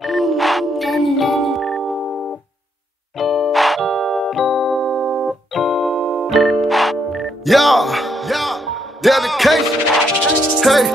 Yeah, yeah, dedication. Hey,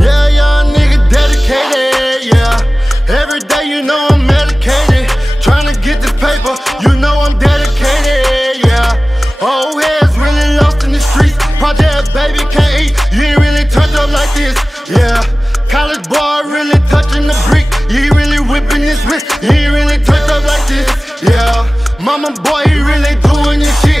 yeah, yeah, nigga dedicated. Yeah, every day you know I'm medicated. Trying to get this paper, you know I'm dedicated. Yeah, old heads really lost in the streets. Project baby can't eat. You ain't really touched up like this. Yeah, college boy really touching the brick ain't really whipping this wrist, ain't really turned up like this, yeah. Mama boy, he really doing this shit,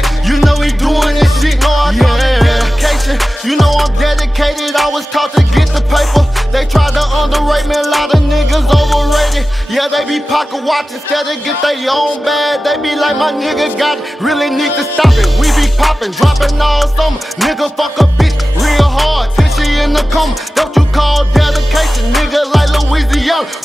you know he doing this shit, no I yeah. dedication, you know I'm dedicated, I was taught to get the paper, they tried to underrate me, a lot of niggas overrated, yeah they be pocket watch instead of get their own bag, they be like my nigga got it, really need to stop it,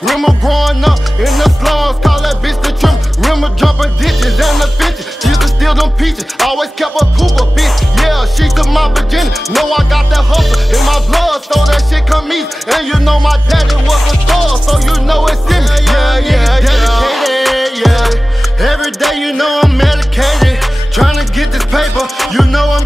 Remember growing up in the slums, call that bitch the trim, remember jumping ditches and the bitches, used to steal them peaches, always kept a Cooper bitch, yeah, she took my virginity, know I got that hustle in my blood, so that shit come easy, and you know my daddy was a star, so you know it's in me, yeah, yeah, dedicated, yeah, every day you know I'm medicated, trying to get this paper, you know I'm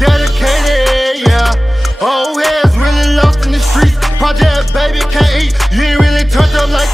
dedicated, yeah, old heads really lost in the streets, project baby can't eat, you ain't really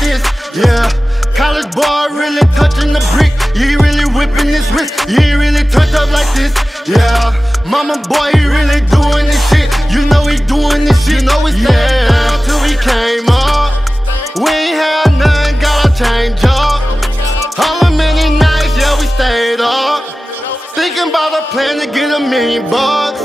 this, yeah, college boy really touching the brick, you ain't really whipping this wrist, you ain't really turned up like this, yeah, mama boy he really doing this shit, you know he doing this shit, you know he's yeah, down till we came up, we ain't had nothing, gotta change up, all the many nights, yeah we stayed up, thinking about a plan to get a million bucks,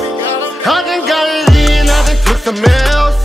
I done got it in, I done took some L's,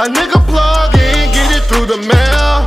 a nigga plug in, get it through the mail,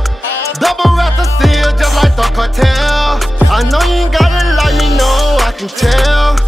double wrap the seal just like the cartel, I know you ain't gotta like me, no, I can tell,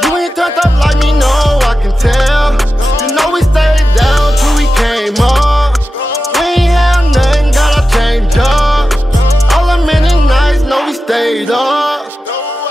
you ain't turned up like me, no, I can tell, you know we stayed down till we came up, we ain't have nothing, gotta change up, all the many nights, no, we stayed up.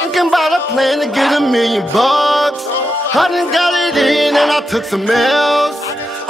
Thinking about a plan to get a million bucks. I done got it in and I took some L's.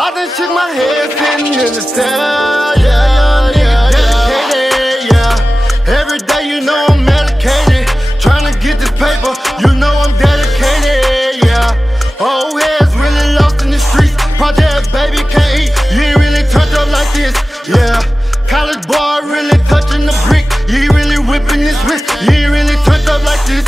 I just shook my head sitting in the cell. Yeah, yeah, dedicated, yeah. Every day you know I'm medicated. Trying to get this paper, you know I'm dedicated, yeah. Old heads really lost in the streets. Project baby can't eat, you ain't really turned up like this, yeah. College boy really touching the brick, you ain't really whipping this wrist, you ain't really turned up like this,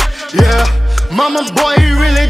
yeah. Mama boy, he really